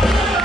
Yeah.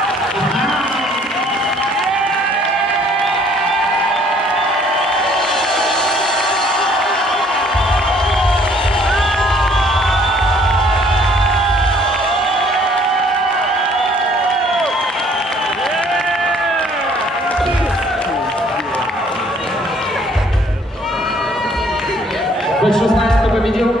Хочешь узнать, кто победил?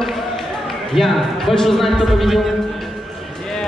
Я. хочешь узнать, кто победил?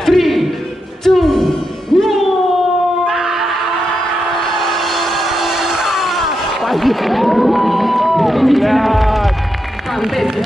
Три, two, one! Победитель! Фантастик,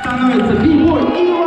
становится Бимой Иван!